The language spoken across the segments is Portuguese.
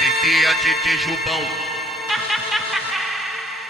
licencia de Jubão.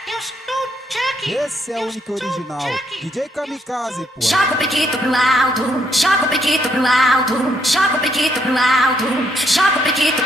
Eu. Esse é o único original. DJ Kamikaze, pô. Joga o pequito pro alto, joga o pequito pro alto, joga o pequito pro alto, joga o pequito,